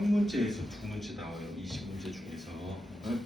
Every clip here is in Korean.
한 문제에서 두 문제 나와요. 20문제 중에서. 어?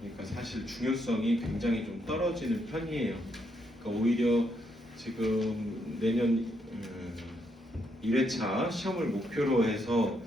그러니까 사실 중요성이 굉장히 좀 떨어지는 편이에요. 그러니까 오히려 지금 내년 음, 1회차 시험을 목표로 해서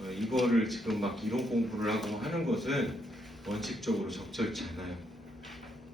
어, 이거를 지금 막 이론 공부를 하고 하는 것은 원칙적으로 적절치 않아요.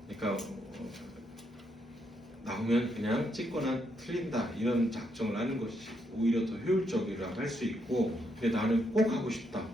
그러니까 어, 나오면 그냥 찍거나 틀린다 이런 작정을 하는 것이 오히려 더 효율적이라고 할수 있고 근데 나는 꼭 하고 싶다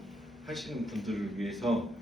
하시는 분들을 위해서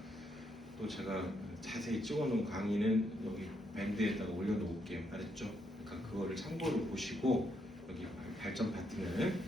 또 제가 자세히 찍어놓은 강의는 여기 밴드에다가 올려놓을게요 알았죠? 그러니까 그거를 참고로 보시고 여기 발전 파트는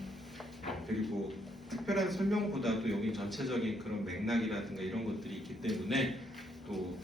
그리고 특별한 설명보다도 여기 전체적인 그런 맥락이라든가 이런 것들이 있기 때문에 또 어,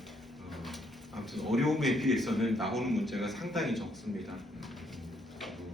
아무튼 어려움에 비해서는 나오는 문제가 상당히 적습니다.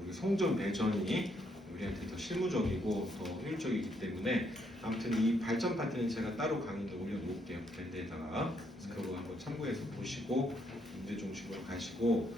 우리 성전 배전이 우리한테 더 실무적이고 더 효율적이기 때문에 아무튼 이 발전 파트는 제가 따로 강의를 올려놓을게요. 밴드에다가 그거 한번 참고해서 보시고 문제 중심으로 가시고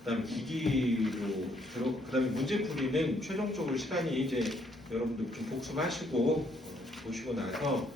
그다음 기기로 들어 그다음에 문제 풀이는 최종적으로 시간이 이제 여러분들 좀 복습하시고 어, 보시고 나서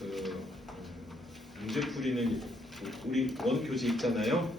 그 음, 문제 풀이는 우리 원 교재 있잖아요.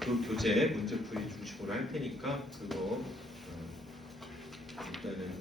그 교재 문제 풀이 중심으로 할 테니까 그거 어, 일단은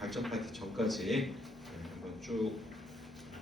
발전 파트 전까지 네, 한번 쭉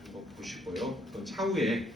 한번 보시고요. 그건 차후에 음,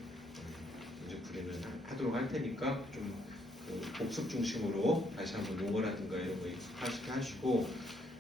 문제 풀이는 하도록 할 테니까 좀 그 복습 중심으로 다시 한번 용어라든가 이런 거 익숙하시게 하시고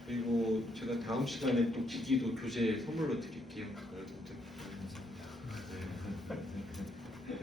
그리고 제가 다음 시간에 또 기기도 교재 선물로 드릴게요. 여러분들. 네.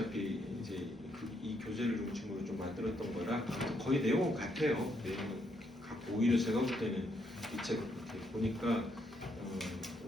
어차피 이제 그- 이 교재를 중심으로 좀 만들었던 거라 거의 내용은 같아요. 내용은 같고 오히려 제가 볼 때는 이책 이렇게 보니까 어,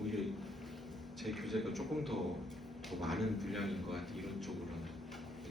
오히려 제 교재가 조금 더, 더 많은 분량인 것 같아요. 이런 쪽으로는.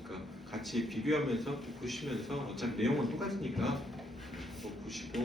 그러니까 같이 비교하면서 또 보시면서 어차피 내용은 똑같으니까 그거 보시고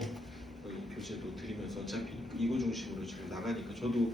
교재도 드리면서 어차피 이거 중심으로 지금 나가니까 저도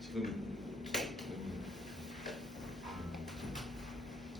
지금 음, 음,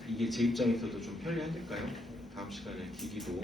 이게 제 입장에서도 좀 편리하니까요. 다음 시간에 기기도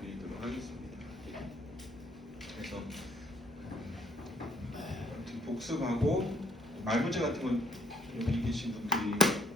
드리도록 하겠습니다. 그래서 아무튼 복습하고 말 문제 같은 건 여기 계신 분들이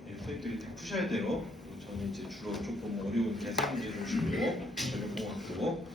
예, 선생님들이 다 푸셔야 돼요. 저는 이제 주로 조금 어려운 계산 문제 중심으로 전력공학도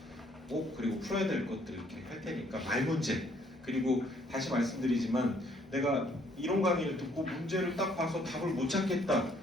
꼭 그리고 풀어야 될 것들 이렇게 할 테니까 말 문제 그리고 다시 말씀드리지만 내가 이론 강의를 듣고 문제를 딱 봐서 답을 못 찾겠다.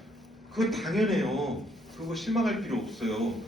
그건 당연해요. 그거 실망할 필요 없어요.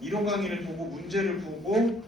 이론 강의를 보고 문제를 보고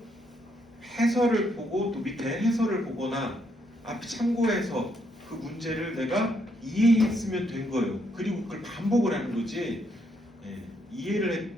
해설을 보고 또 밑에 해설을 보거나 앞에 참고해서 그 문제를 내가 이해했으면 된 거예요. 그리고 그걸 반복을 하는 거지. 예, 이해를 했,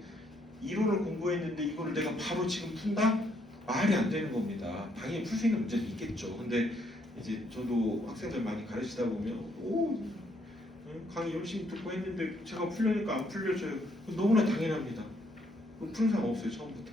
이론을 공부했는데 이거를 내가 바로 지금 푼다? 말이 안 되는 겁니다. 당연히 풀 수 있는 문제도 있겠죠. 근데 이제 저도 학생들 많이 가르치다 보면 오 예, 강의 열심히 듣고 했는데 제가 풀려니까 안 풀려져요. 너무나 당연합니다. 푸는 사람 없어요 처음부터.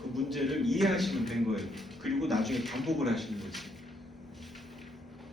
그 문제를 이해하시면 된 거예요. 그리고 나중에 반복을 하시는 거지.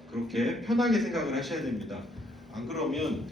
그렇게 편하게 생각을 하셔야 됩니다. 안 그러면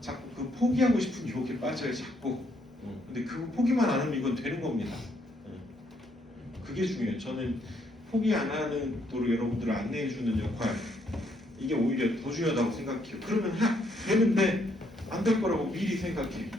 자꾸 그 포기하고 싶은 유혹에 빠져요 자꾸. 어, 근데 그거 포기만 안 하면 이건 되는 겁니다. 어. 그게 중요해요. 저는 포기 안 하는 도로 여러분들을 안내해 주는 역할 이게 오히려 더 중요하다고 생각해요. 그러면 하 되는데 안 될 거라고 미리 생각해.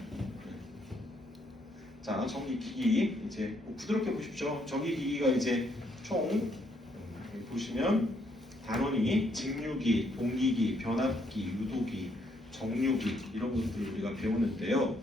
자 전기 기기 이제 뭐 부드럽게 보십시오. 전기 기기가 이제 총 음, 보시면 단원이 직류기, 동기기, 변압기, 유도기, 정류기 이런 것들 우리가 배우는데요.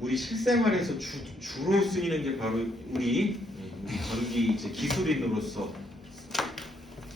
우리 실생활에서 주, 주로 쓰이는 게 바로 우리 우리 전기 이제 기술인으로서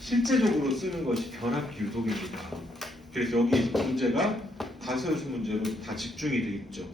실제적으로 쓰는 것이 변압기 유도기입니다. 그래서 여기 문제가 다수요수 문제로 다 집중이 돼 있죠.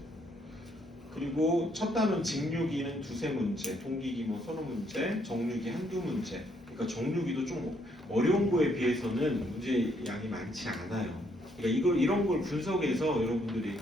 그리고 첫 단원 직류기는 두세 문제, 동기기 뭐 서너 문제, 정류기 한두 문제. 그러니까 정류기도 좀 어려운 거에 비해서는 문제 양이 많지 않아요. 그러니까 이걸 이런 걸 분석해서 여러분들이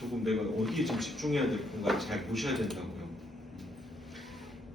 조금 내가 어디에 좀 집중해야 될 건가 잘 보셔야 된다고요.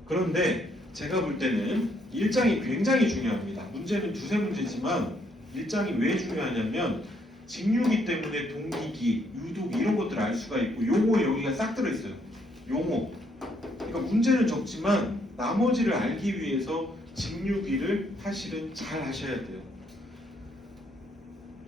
그런데 제가 볼 때는 일장이 굉장히 중요합니다. 문제는 두세 문제지만 일장이 왜 중요하냐면 직류기 때문에 동기기, 유도기 이런 것들을 알 수가 있고 용어에 여기가 싹 들어있어요. 용어. 그러니까 문제는 적지만 나머지를 알기 위해서 직류기를 사실은 잘 하셔야 돼요.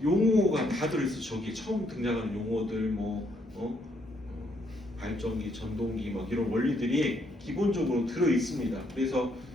용어가 다 들어있어 저기 처음 등장하는 용어들 뭐 어? 어, 발전기, 전동기 막 이런 원리들이 기본적으로 들어 있습니다. 그래서 어,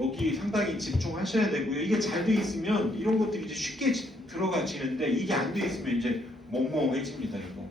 여기 상당히 집중하셔야 되고요. 이게 잘 돼 있으면 이런 것들이 이제 쉽게 지- 들어가지는데 이게 안 돼 있으면 이제 멍멍해집니다. 이거.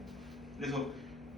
그래서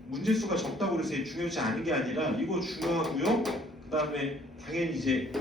문제 수가 적다고 이게 중요하지 않은 게 아니라 이거 중요하고요. 그 다음에 당연히 이제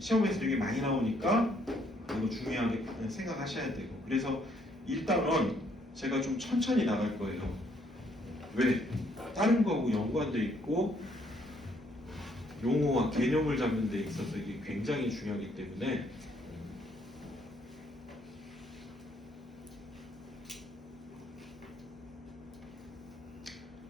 시험에서 되게 많이 나오니까 이거 중요하게 생각하셔야 되고 그래서 일단은 제가 좀 천천히 나갈 거예요. 왜? 다른 거하고 연관돼 있고 용어와 개념을 잡는 데 있어서 이게 굉장히 중요하기 때문에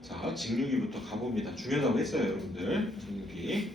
자 직류기부터 가봅니다. 중요하다고 했어요, 여러분들. 직류기.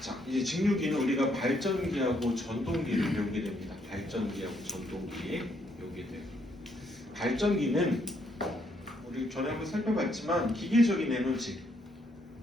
자 이제 직류기는 우리가 발전기하고 전동기를 배우게 됩니다. 발전기하고 전동기 배우게 돼요. 발전기는 우리 전에 한번 살펴봤지만 기계적인 에너지,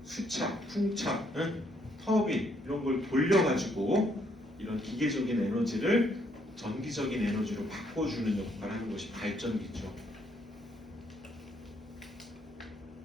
수차, 풍차, 응? 터빈 이런 걸 돌려가지고 이런 기계적인 에너지를 전기적인 에너지로 바꿔주는 역할을 하는 것이 발전기죠.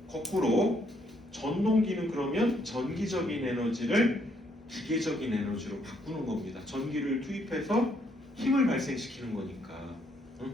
거꾸로 전동기는 그러면 전기적인 에너지를 기계적인 에너지로 바꾸는 겁니다. 전기를 투입해서 힘을 발생시키는 거니까. 응?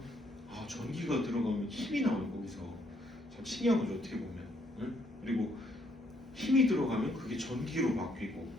아, 전기가 들어가면 힘이 나와요 거기서. 참 신기한 거죠 어떻게 보면. 응? 그리고 힘이 들어가면 그게 전기로 바뀌고.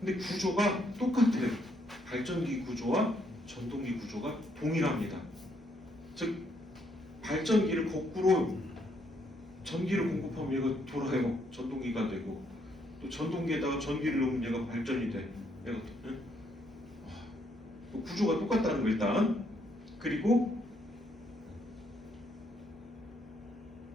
근데 구조가 똑같아요. 발전기 구조와 전동기 구조가 동일합니다. 즉 발전기를 거꾸로 전기를 공급하면 얘가 돌아요. 전동기가 되고 또 전동기에다가 전기를 넣으면 얘가 발전이 돼. 얘가 응? 구조가 똑같다는 거 일단. 그리고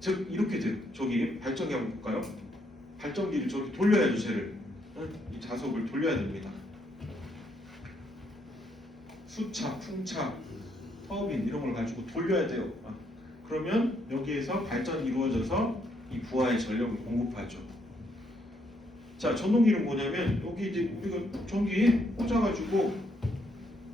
즉 이렇게 돼요. 저기 발전기 한번 볼까요? 발전기를 저기 돌려야죠, 쟤를. 응? 이 자석을 돌려야 됩니다. 수차, 풍차, 터빈 이런 걸 가지고 돌려야 돼요. 아, 그러면 여기에서 발전이 이루어져서 이 부하의 전력을 공급하죠. 자, 전동기는 뭐냐면 여기 이제 우리가 전기 꽂아가지고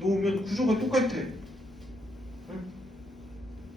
놓으면 구조가 똑같아. 응?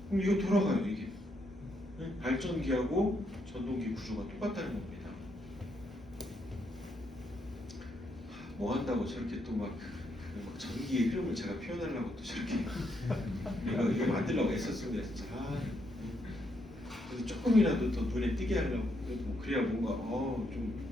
그럼 이거 돌아가요? 발전기하고 전동기 구조가 똑같다는 겁니다. 하, 뭐 한다고 저렇게 또막 막 전기의 흐름을 제가 표현하려고 또 저렇게 이거 이거 만들려고 애썼습니다 진짜. 아, 응. 그래서 조금이라도 더 눈에 띄게 하려고 뭐 그래야 뭔가 어좀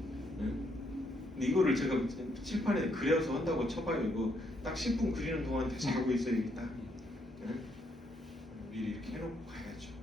근데 이거를 제가 칠판에 그려서 한다고 쳐봐요. 이거 딱 10분 그리는 동안 다 자고 딱. 응? 미리 이렇게 해놓고 가야죠.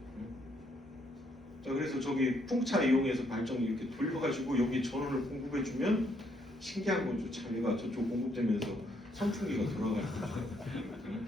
그래서 저기 풍차 이용해서 발전기 이렇게 돌려가지고 여기 전원을 공급해주면 신기한 거죠. 참 얘가 저쪽 공급되면서 선풍기가. 응?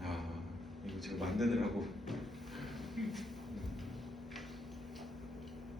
아 이거 제가 만드느라고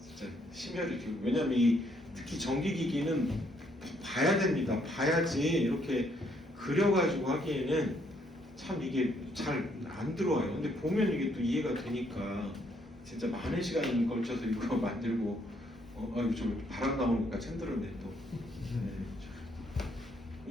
진짜 심혈이 기울 왜냐면 이 특히 전기기기는 봐야 됩니다. 봐야지 이렇게 그려가지고 하기에는 참 이게 잘 안 들어와요. 근데 보면 이게 또 이해가 되니까 진짜 많은 시간을 걸쳐서 이거 만들고 어, 아이고 저 바람 나오니까 힘들었네 또. 네.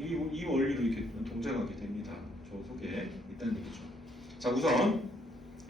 이, 이 원리로 이렇게 동작하게 됩니다. 저 속에 있다는 얘기죠. 자 우선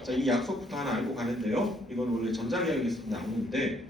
자 이 약속부터 하나 알고 가는데요. 이건 원래 전자계약에서 나오는데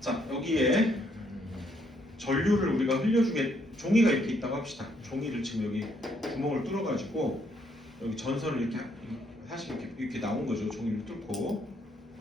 자 여기에 전류를 우리가 흘려주게 종이가 이렇게 있다고 합시다. 종이를 지금 여기 구멍을 뚫어가지고 여기 전선을 이렇게 하- 사실 이렇게, 이렇게 나온 거죠. 종이를 뚫고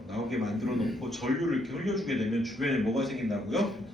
나오게 만들어 놓고 전류를 이렇게 흘려주게 되면 주변에 뭐가 생긴다고요?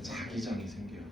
자기장이 생겨요.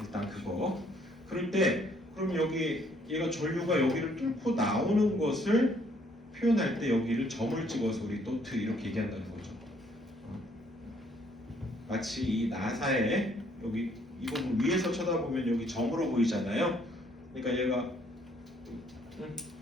일단 그거. 그럴 때 그럼 여기 얘가 전류가 여기를 뚫고 나오는 것을 표현할 때 여기를 점을 찍어서 우리 도트 이렇게 얘기한다는 거죠. 어. 마치 이 나사에 여기 이 부분 위에서 쳐다보면 여기 점으로 보이잖아요. 그러니까 얘가 응?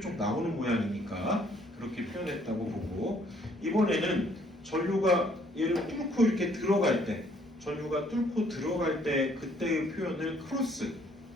쭉 나오는 모양이니까 그렇게 표현했다고 보고 이번에는 전류가 얘를 뚫고 이렇게 들어갈 때 전류가 뚫고 들어갈 때 그때의 표현을 크로스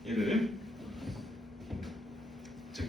얘를 즉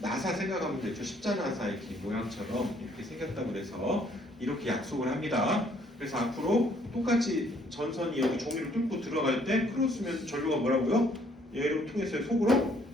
나사 생각하면 되죠 십자나사 이렇게 모양처럼 이렇게 생겼다고 그래서 이렇게 약속을 합니다 그래서 앞으로 똑같이 전선이 여기 종이를 뚫고 들어갈 때 크로스면 전류가 뭐라고요? 얘를 통해서 속으로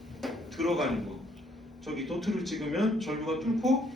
들어가는 거. 저기 도트를 찍으면 전류가 뚫고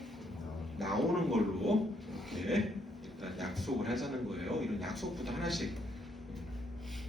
나오는 걸로 이렇게 일단 약속을 하자는 거예요. 이런 약속부터 하나씩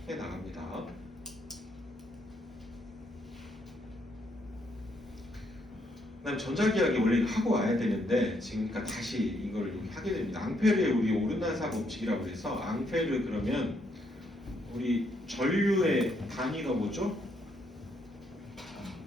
해 나갑니다. 그다음 전자기하기 원래 하고 와야 되는데 지금 그러니까 다시 이걸 하게 됩니다. 앙페르의 우리 오른나사 법칙이라고 해서 앙페르 그러면 우리 전류의 단위가 뭐죠?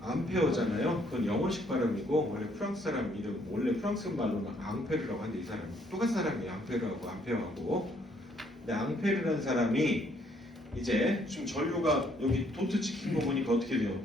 암페어잖아요. 그건 영어식 발음이고 원래 프랑스 사람 이름 원래 프랑스 말로는 앙페르라고 하는데 이 사람 똑같은 사람이에요. 앙페르하고 암페어하고. 근데 앙페르라는 사람이 이제 지금 전류가 여기 도트 찍힌 거 보니까 어떻게 돼요?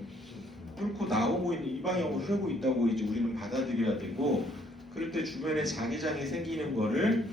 뚫고 나오고 있는 이 방향으로 흐르고 있다고 이제 우리는 받아들여야 되고 그럴 때 주변에 자기장이 생기는 거를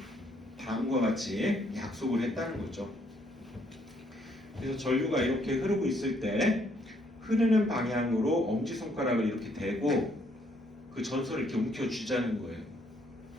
다음과 같이 약속을 했다는 거죠. 그래서 전류가 이렇게 흐르고 있을 때 흐르는 방향으로 엄지 손가락을 이렇게 대고 그 전선을 이렇게 움켜 쥐자는 거예요.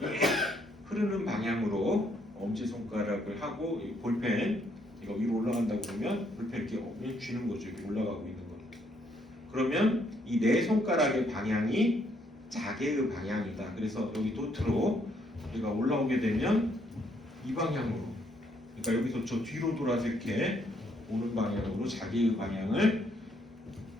흐르는 방향으로 엄지 손가락을 하고 이 볼펜 이거 위로 올라간다고 그러면 볼펜 이렇게 쥐는 거죠. 이렇게 올라가고 있는 거. 그러면 이 네 손가락의 방향이 자개의 방향이다. 그래서 여기 도트로 우리가 올라오게 되면 이 방향으로 그러니까 여기서 저 뒤로 돌아서 이렇게 오는 방향으로 자기의 방향을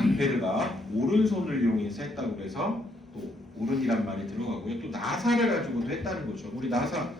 앙페르가 오른손을 이용해서 했다고 그래서 또 오른이란 말이 들어가고요. 또 나사를 가지고도 했다는 거죠. 우리 나사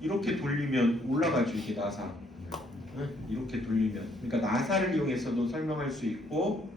이렇게 돌리면 올라가죠. 이게 나사. 응? 이렇게 돌리면 그러니까 나사를 이용해서도 설명할 수 있고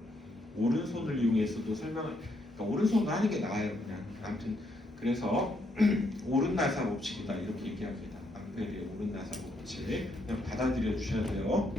오른손을 이용해서도 설명을 그러니까 오른손으로 하는 게 나아요. 그냥 아무튼 그래서 오른 나사 법칙이다 이렇게 얘기합니다. 앙페르의 오른 나사 법칙 그냥 받아들여 주셔야 돼요.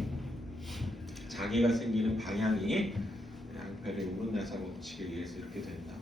자기가 생기는 방향이 앙페르의 오른 나사 법칙에 의해서 이렇게 된다.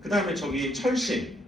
그 다음에 저기 철심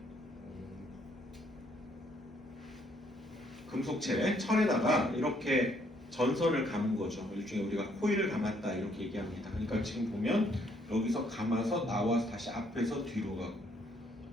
금속체 철에다가 이렇게 전선을 감은 거죠. 일종의 우리가 코일을 감았다 이렇게 얘기합니다. 그러니까 지금 보면 여기서 감아서 나와서 다시 앞에서 뒤로 가고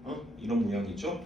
어? 이런 모양이죠.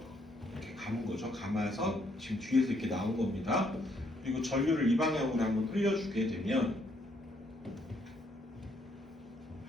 이렇게 감은 거죠. 감아서 지금 뒤에서 이렇게 나온 겁니다. 그리고 전류를 이 방향으로 한번 흘려주게 되면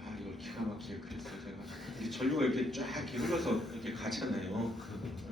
아 이걸 기가 막히게 그렸어요 제가 이게 전류가 이렇게 쫙 이렇게 흘러서 이렇게 가잖아요.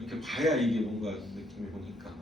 이렇게 봐야 이게 뭔가 느낌이 보니까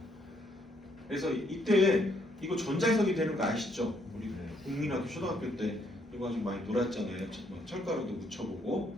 그래서 이때 이거 전자석이 되는 거 아시죠? 우리 국민학교 초등학교 때 이거 아주 많이 놀았잖아요. 철- 뭐 철가루도 묻혀보고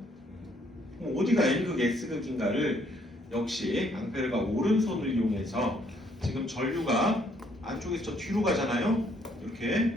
그럼 어디가 N극 S극인가를 역시 앙페르가 오른손을 이용해서 지금 전류가 안쪽에서 저 뒤로 가잖아요. 이렇게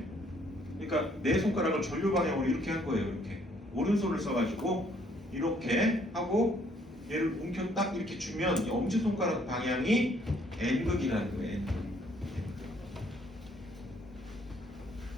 그러니까 내 손가락을 전류 방향으로 이렇게 한 거예요. 이렇게 오른손을 써가지고 이렇게 하고 얘를 움켜 딱 이렇게 주면 이 엄지 손가락 방향이 N극이라는 거예요.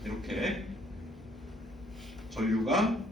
이렇게 전류가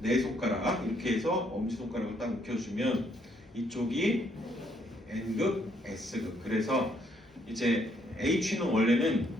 네 손가락 이렇게 해서 엄지 손가락을 딱 묶여주면 이쪽이 N극, S극. 그래서 이제 H는 원래는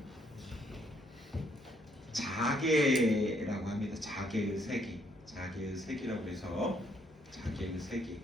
자개라고 합니다. 자개의 세기, 자개의 세기라고 해서 자개의 세기.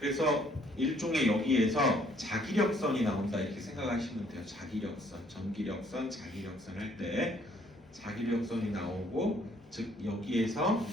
그래서 일종의 여기에서 자기력선이 나온다 이렇게 생각하시면 돼요. 자기력선, 전기력선, 자기력선 할 때 자기력선이 나오고 즉 여기에서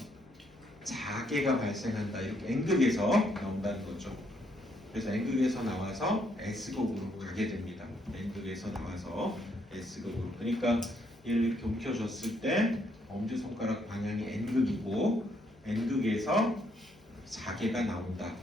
자개가 발생한다 이렇게 N극에서 나온다는 거죠. 그래서 N극에서 나와서 S극으로 가게 됩니다. N극에서 나와서 S극으로. 그러니까 얘를 이렇게 움켜줬을 때 엄지손가락 방향이 N극이고 N극에서 자개가 나온다.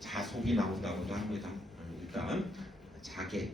자속이 나온다고도 합니다. 일단 자개.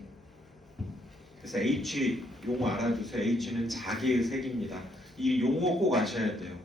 그래서 H 용어 알아두세요. H는 자개의 색입니다. 이 용어 꼭 아셔야 돼요.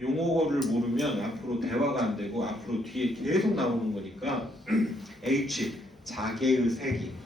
용어를 모르면 앞으로 대화가 안 되고 앞으로 뒤에 계속 나오는 거니까 H 자개의 색이.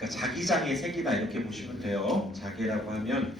그러니까 자기장의 색이다 이렇게 보시면 돼요. 자개라고 하면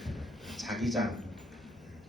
자기장,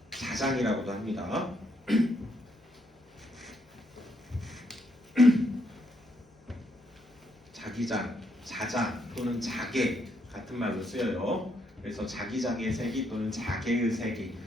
자장이라고도 합니다. 자기장, 자장 또는 자개 같은 말로 쓰여요. 그래서 자기장의 세기 또는 자개의 세기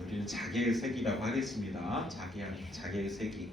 우리는 자개의 색이라고 하겠습니다. 자개 자개의 색이.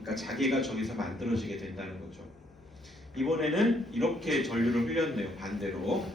그러니까 자개가 저기서 만들어지게 된다는 거죠. 이번에는 이렇게 전류를 흘렸네요. 반대로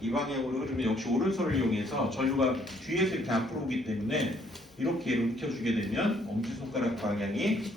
이 방향으로 흐르면 역시 오른손을 이용해서 전류가 뒤에서 이렇게 앞으로 오기 때문에 이렇게 움켜주게 되면 엄지손가락 방향이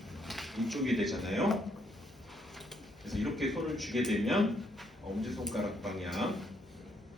이쪽이 되잖아요. 그래서 이렇게 손을 쥐게 되면 엄지손가락 방향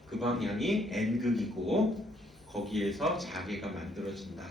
그 방향이 N극이고 거기에서 자개가 만들어진다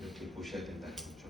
이렇게 보셔야 된다는 거죠.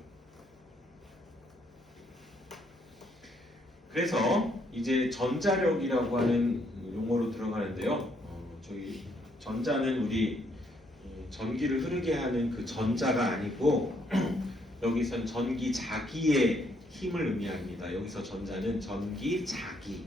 그래서 이제 전자력이라고 하는 용어로 들어가는데요. 어, 저기 전자는 우리 이 전기를 흐르게 하는 그 전자가 아니고 여기선 전기 자기의 힘을 의미합니다. 여기서 전자는 전기 자기.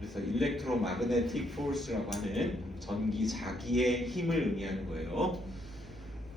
그래서 일렉트로마그네틱 포스라고 하는 전기 자기의 힘을 의미하는 거예요.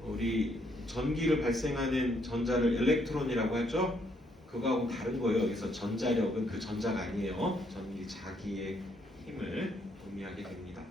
우리 전기를 발생하는 전자를 일렉트론이라고 하죠. 그거하고 다른 거예요. 여기서 전자력은 그 전자가 아니에요. 전기 자기의 힘을 의미하게 됩니다.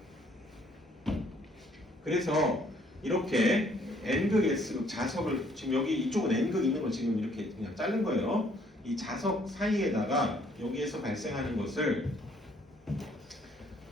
그래서 이렇게 N극 S극 자석을 지금 여기 이쪽은 N극 있는 걸 지금 이렇게 그냥 자른 거예요. 이 자석 사이에다가 여기에서 발생하는 것을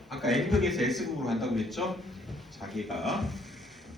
아까 N극에서 S극으로 한다고 그랬죠? 자기가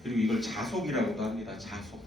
그리고 이걸 자속이라고도 합니다. 자속.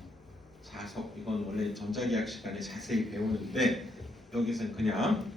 자속 이건 원래 전자기학 시간에 자세히 배우는데 여기서는 그냥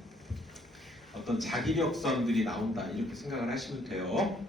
어떤 자기력선들이 나온다 이렇게 생각을 하시면 돼요.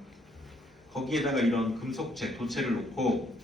거기에다가 이런 금속체 도체를 놓고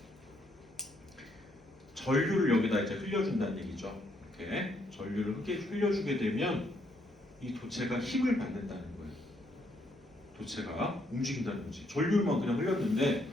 전류를 여기다 이제 흘려준다는 얘기죠. 이렇게 전류를 흙에 흘려주게 되면 이 도체가 힘을 받는다는 거예요. 도체가 움직인다는 거지. 전류만 그냥 흘렸는데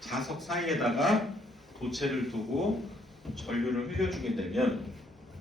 자석 사이에다가 도체를 두고 전류를 흘려주게 되면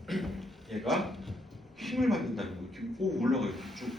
얘가 힘을 받는다는 거예요. 이렇게 꼭 올라가요. 쭉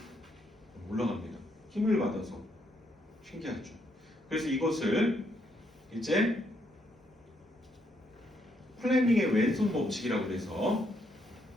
올라갑니다. 힘을 받아서 신기하죠. 그래서 이것을 이제 플레밍의 왼손 법칙이라고 해서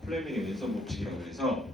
플레밍의 왼손 법칙이라고 해서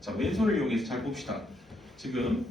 자 왼손을 이용해서 잘 봅시다. 지금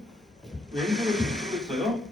왼손을 쓰고 있어요.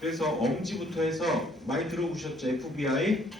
그래서 엄지부터 해서 많이 들어보셨죠? FBI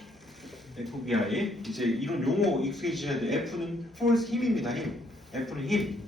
FBI 이제 이런 용어 익숙해지셔야 돼요. F는 force 힘입니다. 힘. F는 힘.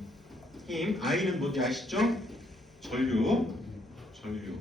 힘. I는 뭔지 아시죠? 전류. 전류.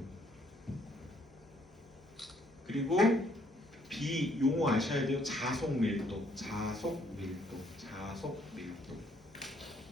그리고 B 용어 아셔야 돼요. 자속 밀도. 자속 밀도. 자속 밀도.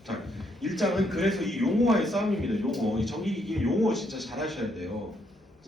자, 일장은 그래서 이 용어와의 싸움입니다. 용어. 이 전기기기 용어 진짜 잘 하셔야 돼요.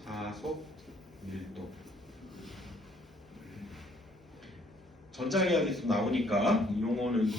자속 밀도. 전자계약에서 나오니까 이 용어는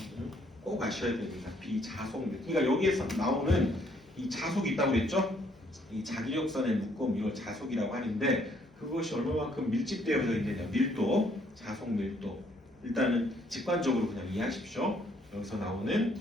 꼭 아셔야 됩니다. 비자속 밀도. 그러니까 여기에서 나오는 이 자속이 있다고 그랬죠? 이 자기력선의 묶음 이걸 자속이라고 하는데 그것이 얼마만큼 밀집되어 있느냐 밀도, 자속 밀도. 일단은 직관적으로 그냥 이해하십시오. 여기서 나오는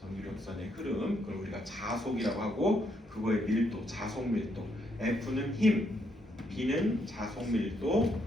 전기력선의 흐름 그걸 우리가 자속이라고 하고 그거의 밀도, 자속 밀도. F는 힘, B는 자속 밀도,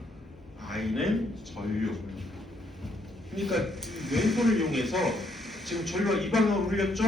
I는 전류. 그러니까 이 왼손을 이용해서 지금 전류가 이 방향으로 흘렸죠?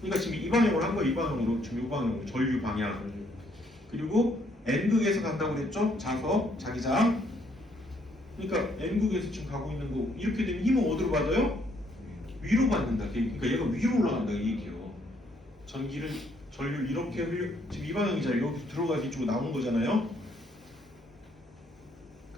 그러니까 지금 이 방향으로 한 거예요. 이 방향으로 지금 이 방향으로 전류 방향. 그리고 N극에서 간다고 그랬죠? 자석, 자기장. 그러니까 N극에서 지금 가고 있는 거 이렇게 되면 힘은 어디로 받아요? 위로 받는다. 그러니까 얘가 위로 올라간다 이 얘기예요. 전기를 전류 이렇게 흘려 지금 이 방향이잖아요. 여기 들어가서 이쪽으로 나오는 거잖아요.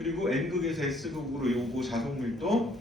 그리고 N극에서 S극으로 요거 자석 밀도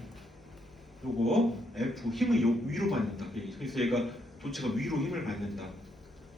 요거 F 힘을 요 위로 받는다. 그래서 얘가 도체가 위로 힘을 받는다.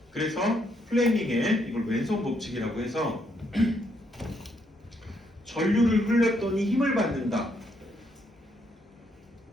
그래서 플레밍의 이걸 왼손 법칙이라고 해서 전류를 흘렸더니 힘을 받는다.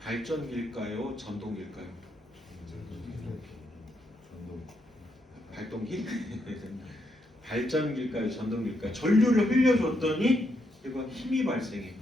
발전기일까요? 전동기일까요? 발동기? 발전기일까요? 전동기일까요? 전류를 흘려줬더니 얘가 힘이 발생해요.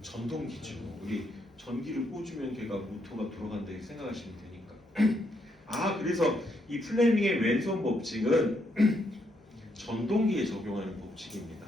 전동기죠. 우리 전기를 꽂으면 걔가 모터가 돌아간다 이렇게 생각하시면 되니까. 아 그래서 이 플레밍의 왼손 법칙은 전동기에 적용하는 법칙입니다.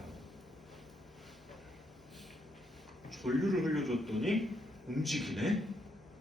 전류를 흘려줬더니 움직이네,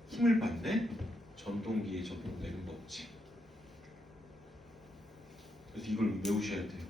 힘을 받네, 전동기에 적용되는 법칙. 그래서 이걸 외우셔야 돼요.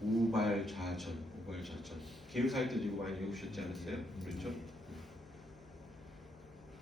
우발 좌전, 우발 좌전. 기획사할 때도 많이 외우셨지 않았어요? 그렇죠?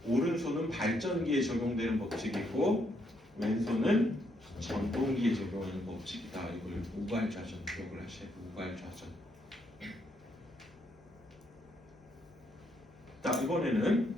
오른손은 발전기에 적용되는 법칙이고 왼손은 전동기에 적용하는 법칙이다. 이걸 우발 좌전 기억을 하셔야 돼요. 우발 좌전. 자 이번에는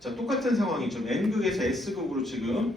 자 똑같은 상황이죠. N극에서 S극으로 지금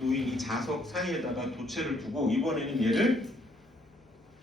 놓인 이 자석 사이에다가 도체를 두고 이번에는 얘를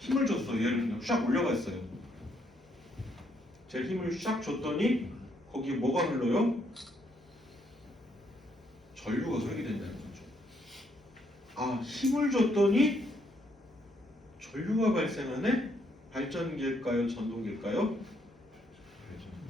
힘을 줬어. 얘를 그냥 샥 올려갔어요. 제 힘을 샥 줬더니 거기에 뭐가 흘러요? 전류가 설계된다는 거죠. 아 힘을 줬더니 전류가 발생하네? 발전기일까요? 전동기일까요?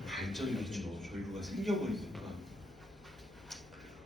발전기죠. 전류가 생겨버리니까.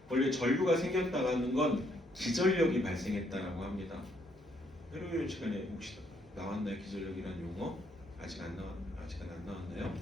원래 전류가 생겼다가는 건 기전력이 발생했다라고 합니다. 회로연 시간에 혹시 나왔나요? 기전력이라는 용어? 아직 안 나왔 아직은 안 나왔나요?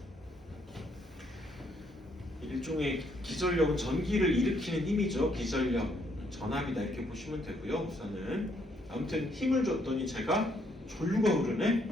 일종의 기전력은 전기를 일으키는 힘이죠. 기전력, 전압이다 이렇게 보시면 되고요. 우선은 아무튼 힘을 줬더니 제가 전류가 흐르네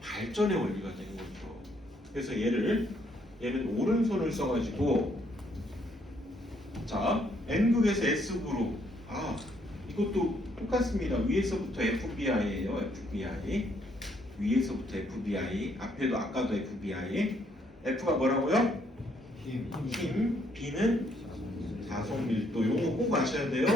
발전의 원리가 되는 거죠. 그래서 얘를 얘는 오른손을 써가지고 자 N극에서 S극으로 아 이것도 똑같습니다. 위에서부터 FBI예요. FBI 위에서부터 FBI 앞에도 아까도 FBI F가 뭐라고요? 힘. 힘 B는 자석 밀도 요거 꼭 아셔야 돼요.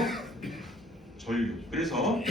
전류. 그래서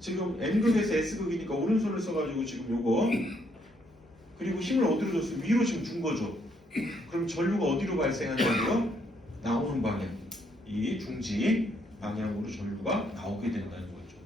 지금 N극에서 S극이니까 오른손을 써가지고 지금 요거 그리고 힘을 어디로 줬어요? 위로 지금 준 거죠. 그럼 전류가 어디로 발생한다고요? 나오는 방향. 이 중지 방향으로 전류가 나오게 된다는 거죠.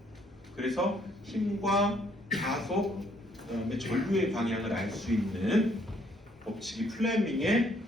그래서 힘과 가속 그다음에 전류의 방향을 알 수 있는 법칙이 플레밍의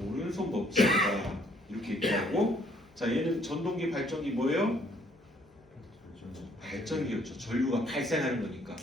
오른손 법칙이다. 이렇게 얘기하고 자 얘는 전동기 발전기 뭐예요? 발전기였죠. 전류가 발생하는 거니까.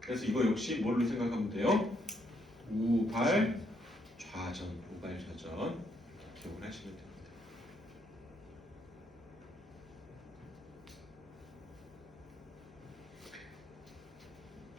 그래서 이거 역시 뭘로 생각하면 돼요? 우발 좌전, 우발 좌전 기억을 하시면 됩니다.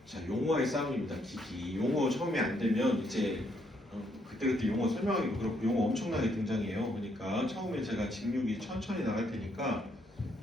자 용어의 싸움입니다. 기기 용어 처음에 안 되면 이제 어, 그때그때 용어 설명하기도 그렇고 용어 엄청나게 등장해요. 그러니까 처음에 제가 직육이 천천히 나갈 테니까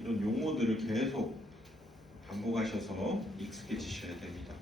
이런 용어들을 계속 반복하셔서 익숙해지셔야 됩니다.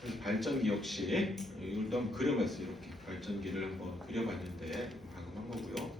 그래서 발전기 역시 이걸 한번 그려봤어요. 이렇게 발전기를 한번 그려봤는데 방금 한 거고요.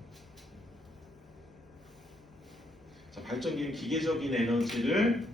자, 발전기는 기계적인 에너지를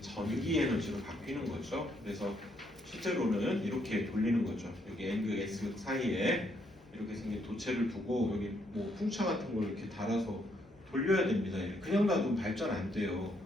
전기 에너지로 바뀌는 거죠. 그래서 실제로는 이렇게 돌리는 거죠. 여기 N극 S극 사이에 이렇게 생긴 도체를 두고 여기 뭐 풍차 같은 걸 이렇게 달아서 돌려야 됩니다. 그냥 놔두면 발전 안 돼요.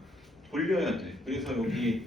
돌려야 돼. 그래서 여기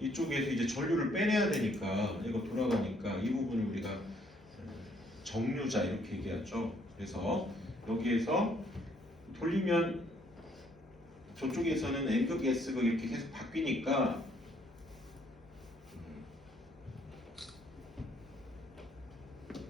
이쪽에서 이제 전류를 빼내야 되니까 이거 돌아가니까 이 부분을 우리가 정류자 이렇게 얘기하죠. 그래서 여기에서 돌리면 저쪽에서는 N극, S극 이렇게 계속 바뀌니까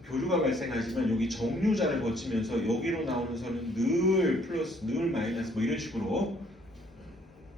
교류가 발생하지만 여기 정류자를 거치면서 여기로 나오는 선은 늘 플러스, 늘 마이너스 뭐 이런 식으로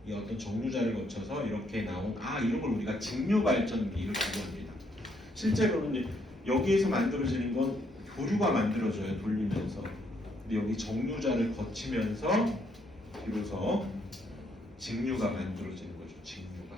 이 어떤 정류자를 거쳐서 이렇게 나온 아 이런 걸 우리가 직류 발전기 이렇게 부릅니다. 실제로는 여기에서 만들어지는 건 교류가 만들어져요 돌리면서. 근데 여기 정류자를 거치면서 비로소 직류가 만들어지는 거죠. 직류가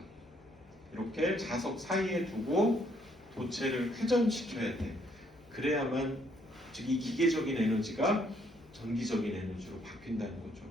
이렇게 자석 사이에 두고 도체를 회전시켜야 돼. 그래야만 즉 이 기계적인 에너지가 전기적인 에너지로 바뀐다는 거죠.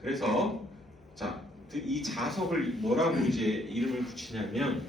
그래서 자, 이 자석을 뭐라고 이제 이름을 붙이냐면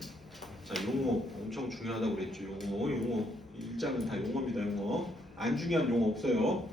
자, 용어 엄청 중요하다고 그랬죠. 용어, 용어 일장은 다 용어입니다. 용어 안 중요한 용어 없어요.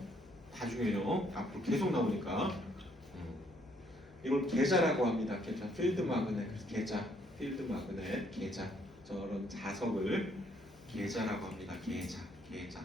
다 중요해요. 앞으로 계속 나오니까. 음. 이걸 계자라고 합니다. 계자, 필드 마그넷, 그래서 계자, 필드 마그넷, 계자. 저런 자석을 계자라고 합니다. 계자, 계자.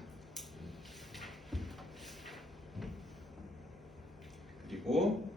그리고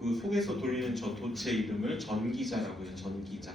그 속에서 돌리는 저 도체 이름을 전기자라고 해요. 전기자.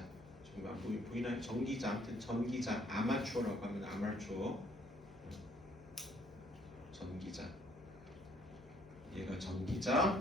지금 안 보이, 보이나요? 전기자 아무튼 전기자 아마추어라고 하면 아마추어 전기자 얘가 전기자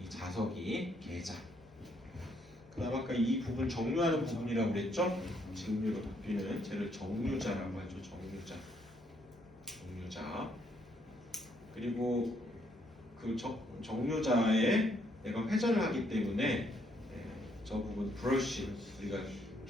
이 자석이 계자 그다음 아까 이 부분 정류하는 부분이라고 그랬죠? 직류로 바뀌는 쟤를 정류자라고 하죠 정류자 정류자 그리고 그 정, 정류자에 내가 회전을 하기 때문에 예, 저 부분 브러쉬 우리가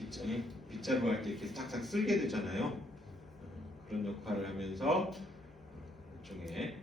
빗자, 예, 빗자루 할때 이렇게 탁탁 쓸게 되잖아요 어, 그런 역할을 하면서 일종의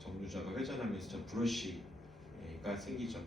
정류자가 회전하면서 저 브러쉬가 생기죠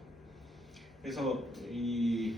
그래서 이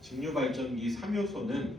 직류 발전기 3요소는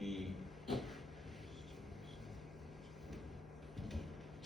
이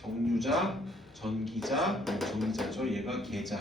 정류자, 전기자, 전기자죠. 얘가 계자.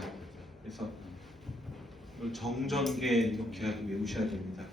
그래서 정전계 이렇게 외우셔야 됩니다.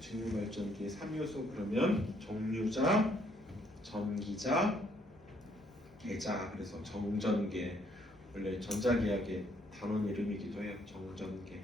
직류 발전기의 3요소 그러면 정류자, 전기자, 계자. 그래서 정전계 원래 전자계약의 단원 이름이기도 해요. 정전계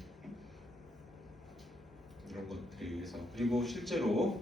이런 것들에 의해서 그리고 실제로 어,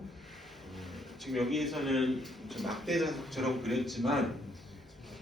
지금 여기에서는 좀 막대 자석처럼 그렸지만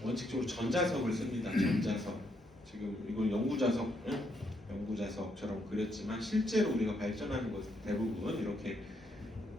원칙적으로 전자석을 씁니다. 전자석. 지금 이걸 연구자석, 응? 연구자석처럼 그렸지만 실제로 우리가 발전하는 것은 대부분 이렇게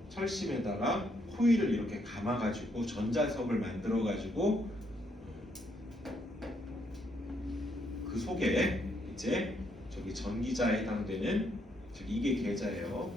철심에다가 코일을 이렇게 감아가지고 전자석을 만들어가지고 그 속에 이제 저기 전기자에 해당되는 즉 이게 계자예요.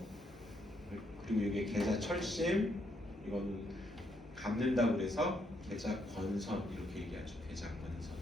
그리고 이게 계자 철심 이건 감는다고 그래서 계자 권선 이렇게 얘기하죠. 계자 권선.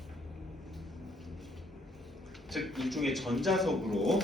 즉 일종의 전자석으로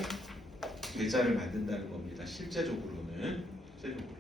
계자를 만든다는 겁니다. 실제적으로는 실제적으로.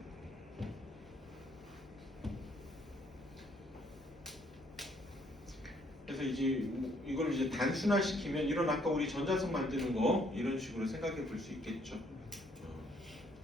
그래서 이제 뭐 이걸 이제 단순화시키면 이런 아까 우리 전자석 만드는 거 이런 식으로 생각해 볼 수 있겠죠. 어,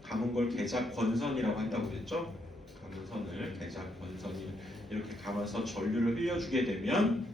감은 걸 계자 권선이라고 한다고 그랬죠. 감은 선을 계자 권선이 이렇게 감아서 전류를 흘려주게 되면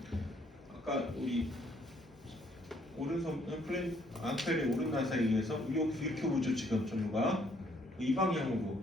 아까 우리 오른손 플랜 앙펠의 오른 나사에 의해서 이렇게 이렇게 오죠 지금 전류가 이 방향으로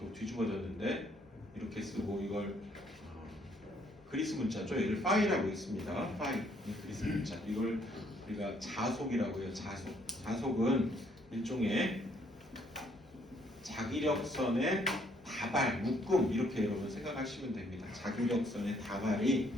또 뒤집어졌는데 이렇게 쓰고 이걸 어, 그리스 문자죠. 얘를 파이라고 있습니다. 파이 이 그리스 문자 이걸 우리가 자속이라고 해요. 자속 자속은 일종의 자기력선의 다발 묶음 이렇게 여러분 생각하시면 됩니다. 자기력선의 다발이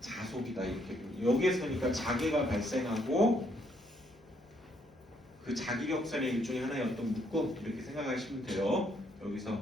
자속이다 이렇게 여기에서니까 자괴가 발생하고 그 자기력선의 일종의 하나의 어떤 묶음 이렇게 생각하시면 돼요. 여기서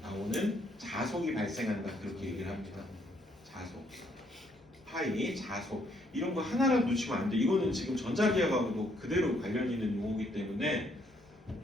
나오는 자속이 발생한다 그렇게 얘기를 합니다. 자속, 파이, 자속 이런 거 하나라도 놓치면 안 돼. 이거는 지금 전자기하고도 그대로 관련 있는 용어이기 때문에 음,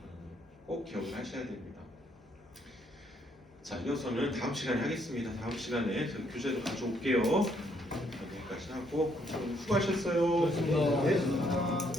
꼭 기억을 하셔야 됩니다. 자, 이어서는 다음 시간에 하겠습니다. 다음 시간에 저 교재도 가져올게요. 여기까지 하고 수고하셨어요. 수고하셨습니다.